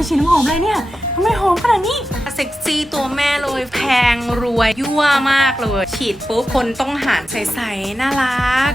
รฉีดน้ำหอมอะไรเนี่ยทำไมหอมขนาดนี้เซ็กซี่ตัวแม่เลยแพงรวยยั่วมากเลย ฉีดปุ๊บคนต้องหารใสๆน่ารัก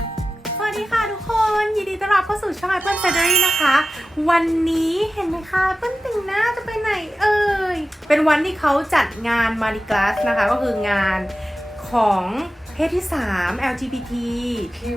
สวัสดีค่ะทุกคนยินดีต้อนรับเข้าสู่ช่อง Apple s a d e r y นะคะ วันนี้เห็นไหมคะเปิ้ลแต่งหน้าจะไปไหนเอ่ยเป็นวันที่เขาจัดงานมาริก a สนะคะ ก็คืองานของเพศที่ 3 LGBT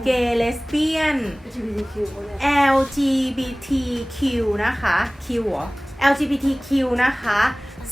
gay lesbian LGBTQ นะคะ Q หรอ LGBTQ นะคะ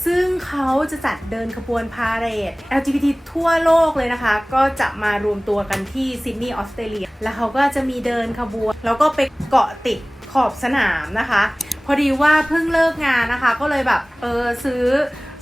ซึ่งเขาจะจัดเดินขบวนพาเหรด LGBT ทั่วโลกเลยนะคะ ก็จะมารวมตัวกันที่ซิดนีย์ออสเตรเลีย แล้วเขาก็จะมีเดินขบวน แล้วก็ไปเกาะติดขอบสนามนะคะ พอดีว่าเพิ่งเลิกงานนะคะ ก็เลยแบบเออซื้อ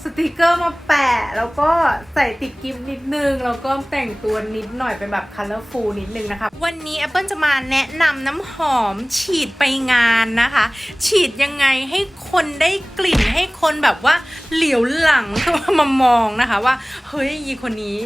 สติกเกอร์มาแปะ แล้วก็ใส่ติดกิมนิดนึง แล้วก็แต่งตัวนิดหน่อยเป็นแบบคัลเลอร์ฟูลนิดนึงนะคะ วันนี้ Apple จะมาแนะนำน้ำหอมฉีดไปงานนะคะ ฉีดยังไงให้คนได้กลิ่นให้คนแบบว่าเหลียวหลังเข้ามามองนะคะว่า เฮ้ยยีคนนี้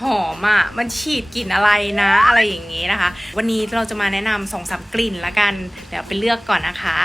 หอมอะ่ะ มันฉีดกลิ่นอะไรนะ อะไรอย่างงี้นะคะ วันนี้เราจะมาแนะนำสองสามกลิ่นละกัน เดี๋ยวไปเลือกก่อนนะคะ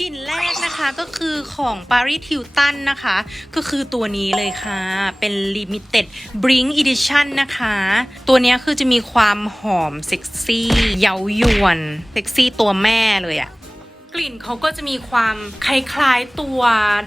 กลิ่นแรกนะคะก็คือของ Paris Hilton นะคะ ก็คือตัวนี้เลยค่ะ เป็น Limited Bring Edition นะคะ ตัวนี้คือจะมีความหอมเซ็กซี่เย้ายวนเซ็กซี่ตัวแม่เลยอะกลิ่นเขาก็จะมีความคล้ายๆตัว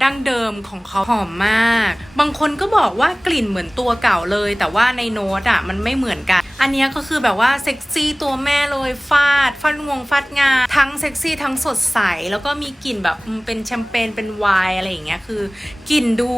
ดั้งเดิมของเขาหอมมาก บางคนก็บอกว่ากลิ่นเหมือนตัวเก่าเลย แต่ว่าในโน้ตอะมันไม่เหมือนกัน อันนี้ก็คือแบบว่าเซ็กซี่ตัวแม่เลยฟาดฟาดวงฟาดงาทั้งเซ็กซี่ทั้งสดใส แล้วก็มีกลิ่นแบบเป็นแชมเปญเป็นไวน์อะไรอย่างเงี้ยคือกลิ่นดู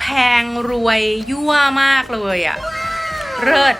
แพงรวยยั่วมากเลยอะเลิศ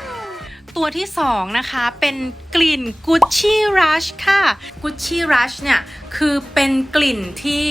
ตัวที่สองนะคะเป็นกลิ่น Gucci Rush ค่ะ Gucci Rush เนี่ยคือเป็นกลิ่นที่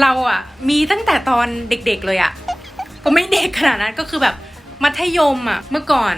เราอะมีตั้งแต่ตอนเด็กๆเลยอะก็ไม่เด็กขนาดนั้นก็คือแบบมัธยมอะเมื่อก่อน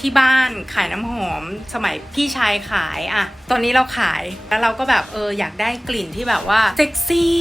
ที่บ้านขายน้ำหอมสมัยพี่ชายขายอะตอนนี้เราขายแล้วเราก็แบบเอออยากได้กลิ่นที่แบบว่าเซ็กซี่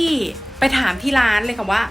ไปถามที่ร้านเลยค่ะว่า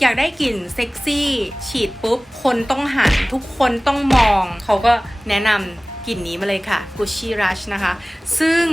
อยากได้กลิ่นเซ็กซี่ฉีดปุ๊บ คนต้องหันทุกคนต้องมอง เขาก็แนะนำกลิ่นนี้มาเลยค่ะ Gucci Rush นะคะ ซึ่ง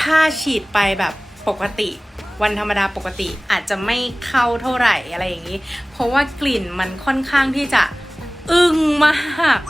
ถ้าฉีดไปแบบปกติวันธรรมดาปกติอาจจะไม่เข้าเท่าไหร่อะไรอย่างนี้ เพราะว่ากลิ่นมันค่อนข้างที่จะอึ้งมาก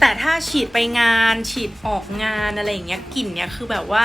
แต่ถ้าฉีดไปงานฉีดออกงานอะไรอย่างเงี้ยกลิ่นเนี้ยคือแบบว่า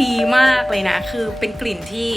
ดีมากเลยนะ คือเป็นกลิ่นที่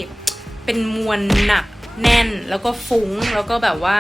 เป็นมวลหนักแน่นแล้วก็ฟุ้งแล้วก็แบบว่า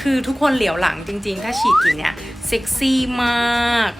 คือทุกคนเหลียวหลังจริง ๆ ถ้าฉีดกลิ่นเนี้ยเซ็กซี่มาก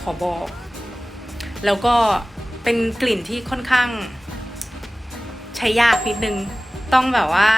ขอบอก แล้วก็เป็นกลิ่นที่ค่อนข้าง ใช้ยากนิดนึง ต้องแบบว่า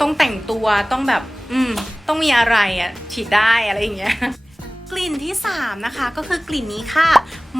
ต้องแต่งตัวต้องแบบ อืม ต้องมีอะไรอะ่ะฉีดได้อะไรอย่างเงี้ยกลิ่นที่ 3 นะคะ ก็คือกลิ่นนี้ค่ะ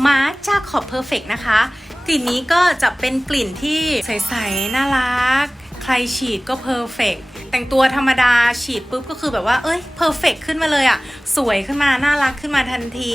มาจากขอบเพอร์เฟกนะคะ กลิ่นนี้ก็จะเป็นกลิ่นที่ใสๆน่ารัก ใครฉีดก็เพอร์เฟกแต่งตัวธรรมดาฉีดปุ๊บก็คือแบบว่าเอ้ยเพอร์เฟกขึ้นมาเลยอะ่ะสวยขึ้นมา น่ารักขึ้นมาทันที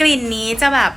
กลิ่นนี้จะแบบ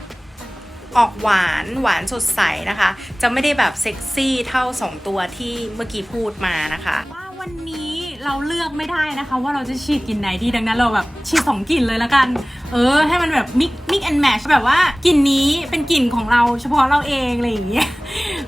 ออกหวานหวานสดใสนะคะ จะไม่ได้แบบเซ็กซี่เท่า 2 ตัวที่เมื่อกี้พูดมานะคะ ว่าวันนี้ เราเลือกไม่ได้นะคะ ว่าเราจะฉีดกลิ่นไหนดีดังนั้นเราแบบฉีดสองกลิ่นเลยละกัน เออ ให้มันแบบมิกมิกแอนแมชแบบว่ากลิ่นนี้เป็นกลิ่นของเราเฉพาะเราเองอะไรอย่างเงี้ย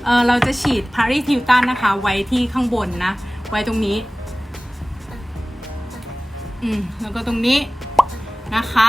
เออเราจะฉีด Paris Hilton นะคะ ไว้ที่ข้างบนนะ ไว้ตรงนี้ อืมแล้วก็ตรงนี้นะคะ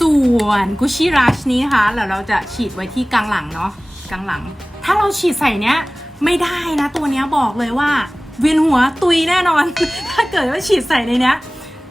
ส่วน Gucci Rush นี้นะคะเดี๋ยวเราจะฉีดไว้ที่กลางหลังเนาะกลางหลัง ถ้าเราฉีดใส่เนี้ยไม่ได้นะ ตัวเนี้ยบอกเลยว่า เวียนหัวตุยแน่นอน ถ้าเกิดว่าฉีดใส่ในเนี้ย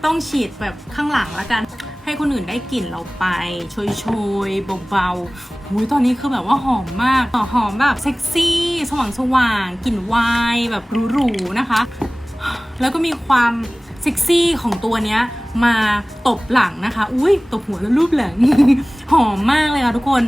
ต้องฉีดแบบข้างหลังแล้วกัน ให้คนอื่นได้กลิ่นเราไปโชยๆเบาๆหุยตอนนี้คือแบบว่าหอมมากหอมแบบเซ็กซี่ สว่างสว่างๆกลิ่นวน์แบบหรูๆนะคะ แล้วก็มีความเซ็กซี่ของตัวเนี้ยมาตบหลังนะคะ อุ้ยตบหัวแล้วรูปหลัง หอมมากเลยค่ะทุกคน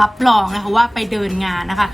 รับรองนะคะว่าไปเดินงานนะคะ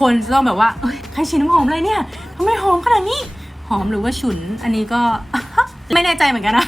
คนจะต้องแบบว่าใครฉีดน้ำหอมอะไรเนี่ยทำไมหอมขนาดนี้ หอมหรือว่าฉุน อันนี้ก็ ไม่แน่ใจเหมือนกันนะ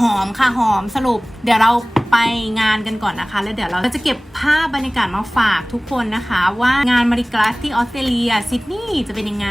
หอมค่ะหอมสรุป เดี๋ยวเราไปงานกันก่อนนะคะ แล้วเดี๋ยวเราจะเก็บภาพบรรยากาศมาฝากทุกคนนะคะ ว่างานมาริกาสที่ออสเตรเลียซิดนีย์จะเป็นยังไง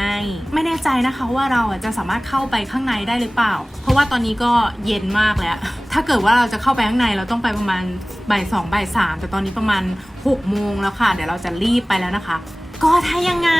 ไม่แน่ใจนะคะว่าเราจะสามารถเข้าไปข้างในได้หรือเปล่า เพราะว่าตอนนี้ก็เย็นมากแล้ว ถ้าเกิดว่าเราจะเข้าไปข้างในเราต้องไปประมาณบ่ายสองบ่ายสามแต่ตอนนี้ประมาณ6กโมงแล้วค่ะ เดี๋ยวเราจะรีบไปแล้วนะคะ ก็ถ้ายังไง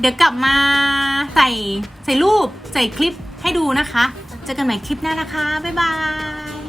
เดี๋ยวกลับมาใส่ใส่รูปใส่คลิปให้ดูนะคะ เจอกันใหม่คลิปหน้านะคะ บ๊ายบาย